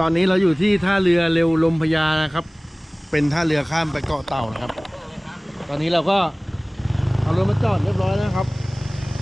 ตอนนี้เราอยู่ที่ท่าเรือเร็วลมพญานะครับ เป็นท่าเรือข้ามไปเกาะเต่านะครับ ตอนนี้เราก็เอารถมาจอดเรียบร้อยแล้วนะครับ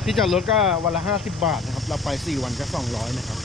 ที่จอดรถก็วันละห้าสิบบาทนะครับ เราไปสี่วันก็สองร้อยนะครับ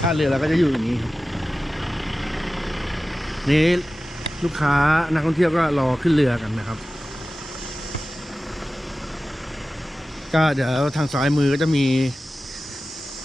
ท่าเรือเราก็จะอยู่อย่างนี้นี่ลูกค้านักท่องเที่ยวก็รอขึ้นเรือกันนะครับ ก็เดี๋ยวทางซ้ายมือก็จะมี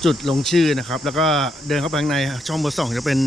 จุดลงชื่อนะครับ แล้วก็เดินเข้าไปข้างในช่องเบอร์สองจะเป็น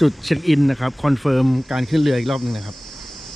จุดเช็คอินนะครับคอนเฟิร์มการขึ้นเรืออีกรอบหนึงนะครับ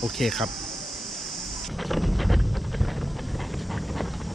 โอเคครับ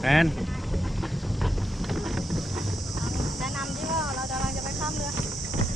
แอนแนะนำที่ว่าเรากำลังจะไปข้ามเรือ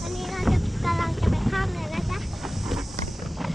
วันนี้เราจะกำลังจะไปข้ามเลยนะจ๊ะ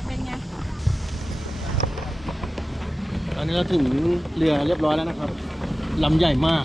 เป็นไง ตอนนี้เราถึงเรือเรียบร้อยแล้วนะครับลำใหญ่มาก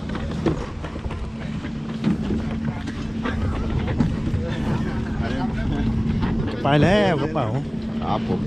ไปแล้วกระเป๋าครับผม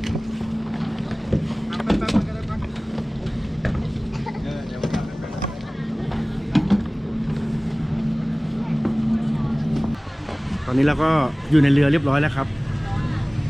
ตอนนี้เราก็อยู่ในเรือเรียบร้อยแล้วครับ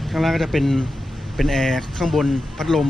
ข้างล่างก็จะเป็นเป็นแอร์ข้างบนพัดลม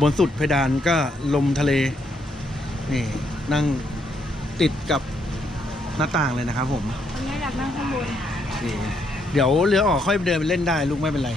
บนสุดเพดานก็ลมทะเลนี่นั่งติดกับหน้าต่างเลยนะครับผมวันนี้อยากนั่งข้างบนนี่ เดี๋ยวเรือออกค่อยเดินไปเล่นได้ลูกไม่เป็นไร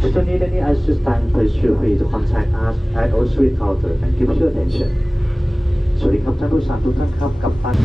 Should you need any assistance, please feel free to contact us at our suite counter and give your attention. สวัสดีครับท่านผู้สารทุกท่านครับกับตัน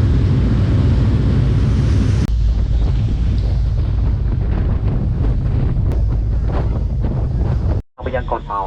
ไปยังเกาะเตา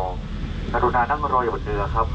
กรุณานั่งรออยู่บนเรือครับ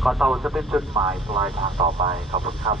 เกาะเตาจะเป็นจุดหมายปลายทางต่อไปขอบคุณครับ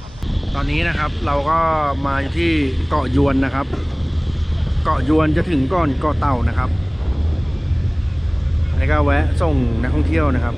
อนนี้นะครับเราก็มาอยู่ที่เกาะยวนนะครับ เกาะยวนจะถึงก่อนเกาะเต่านะครับแล้วก็แวะส่งนักท่องเที่ยวนะครับ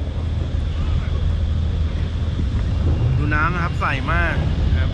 ดูน้ำนะครับใสมากครับ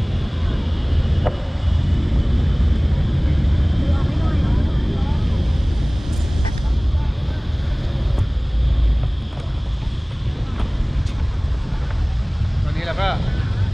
ตอนนี้เราก็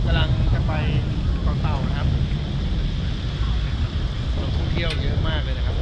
กำลังจะไปเกาะเต่านะครับนักท่องเที่ยวเยอะมากเลยนะครับ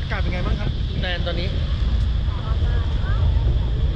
อากาศเป็นไงบ้างครับคุณ แนนตอนนี้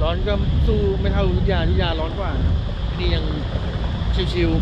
ร้อนก็สู้ไม่เท่ายุธยายุธยาร้อนกว่า นี่ยังชิวๆ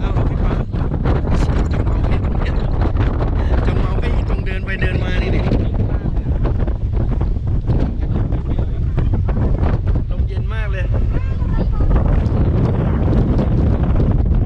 อ้าวพี่ปั๊บจะเมาให้จะเมาให้ตรงเดินไปเดินมานี่ดิลมเย็นมากเลย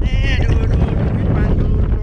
แน่ดูดูดูพี่ปังดูดู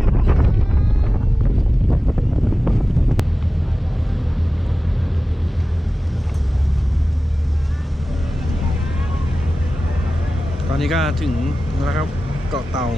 ตอนนี้ ก็ถึงแล้วครับเกาะเต่า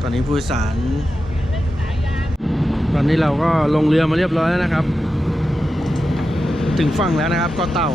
ตอนนี้ผู้โดยสาร ตอนนี้เราก็ลงเรือมาเรียบร้อยแล้วนะครับ ถึงฝั่งแล้วนะครับเกาะเต่า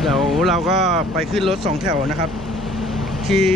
เดี๋ยวเราก็ไปขึ้นรถสองแถวนะครับ ที่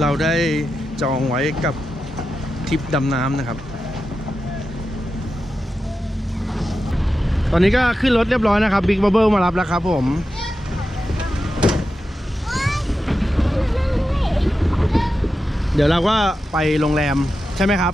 เราได้จองไว้กับทริปดำน้ำนะครับ ตอนนี้ก็ขึ้นรถเรียบร้อยนะครับบิ๊กบับเบิลมารับแล้วครับผมเดี๋ยวเราก็ไปโรงแรมใช่ไหมครับ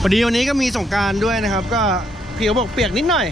พอดีวันนี้ก็มีสงการด้วยนะครับ ก็พี่เขาบอกเปียกนิดหน่อย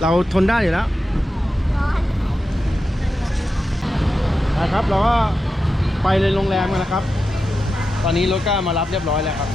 เราทนได้อยู่แล้วนนะครับเราก็ไปเลยโรงแรมกันนะครับ ตอนนี้รถก็มารับเรียบร้อยแล้วครับ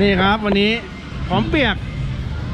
นี่ครับวันนี้พร้อมเปียก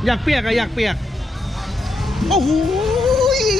อยากเปียกอะอยากเปียก โอ้โห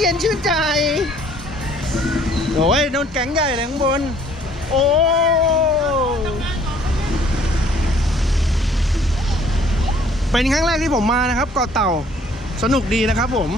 เย็นชื่นใจ โอ้ยโดนแก๊งใหญ่เลยข้างบน โอ้เป็นครั้งแรกที่ผมมานะครับเกาะเต่าสนุกดีนะครับผม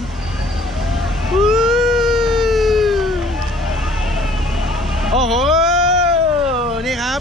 โอ้โห นี่ครับ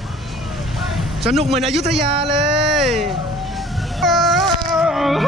สนุกเหมือนอยุธยาเลย เ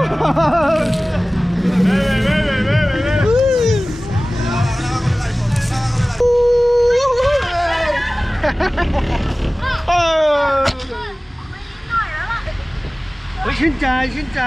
ฮ้ยชื่นใจชื่นใจ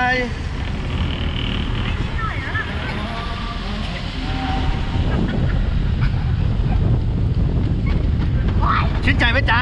ชื่นใจไหมจ๊ะ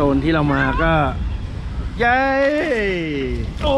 โซนที่เรามาก็เย้โอ้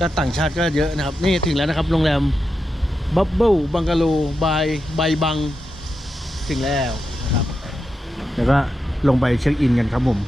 ก็ต่างชาติก็เยอะนะครับ นี่ถึงแล้วนะครับ โรงแรมบับเบิลบังกาโลบายใบบัง ถึงแล้วนะครับเดี๋ยวก็ลงไปเช็คอินกันครับผม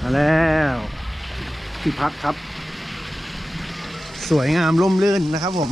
มาแล้วที่พักครับ สวยงามร่มรื่นนะครับผม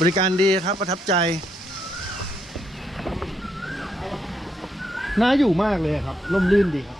บริการดีครับประทับใจ น่าอยู่มากเลยครับร่มรื่นดีครับ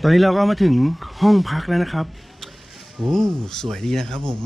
ตอนนี้เราก็มาถึงห้องพักแล้วนะครับโอ้สวยดีนะครับผม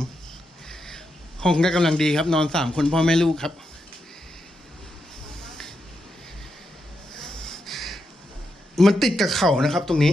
ห้องก็กำลังดีครับ นอนสามคนพ่อแม่ลูกครับ มันติดกับเขานะครับตรงนี้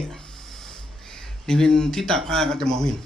นี่เป็นที่ตากผ้าก็จะมองเห็น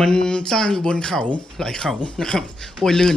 มันสร้างอยู่บนเขาหลายเขานะครับ โอ้ยลื่น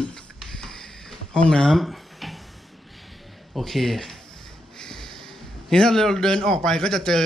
ห้องน้ำโอเค นี่ถ้าเราเดินออกไปก็จะเจอ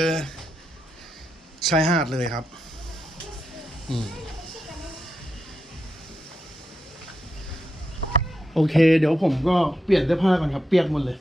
ชายหาดเลยครับอโอเค เดี๋ยวผมก็เปลี่ยนเสื้อผ้าก่อนครับ เปียกหมดเลย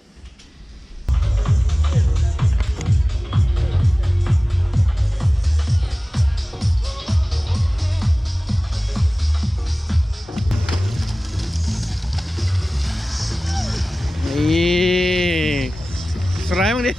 งดิ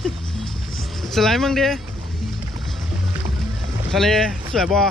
สไลด์มั้งดิทะเลสวยบอ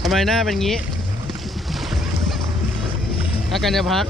ทำไมหน้าเป็นงี้อาการจะพัก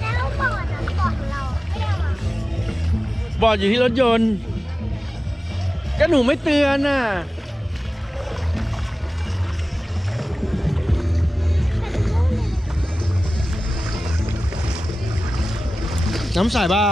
แล้วก่อนนะก่อนเราไม่เอามาบอดอยู่ที่รถยนต์ ก็หนูไม่เตือนน่ะ น้ำใสเปล่า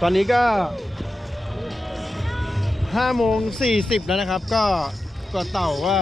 ตอนนี้ก็5โมง40แล้วนะครับ ก็ก็เต่าว่า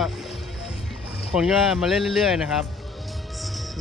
คนก็มาเล่นเรื่อยๆนะครับ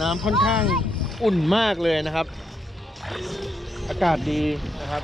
น้ำค่อนข้างอุ่นมากเลยนะครับ อากาศดีนะครับ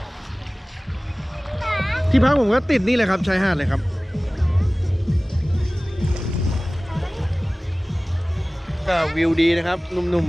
ที่พักผมก็ติดนี่เลยครับชายหาดเลยครับ ก็วิวดีนะครับหนุ่ม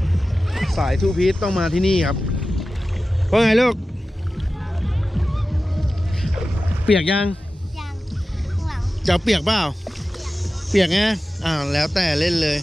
ๆ สายทูพีทต้องมาที่นี่ครับว่าไงลูก เปียกยังยางข้างหลังจะเอาเปียกเปล่า เปียกไงอ้าวแล้วแต่เล่นเลย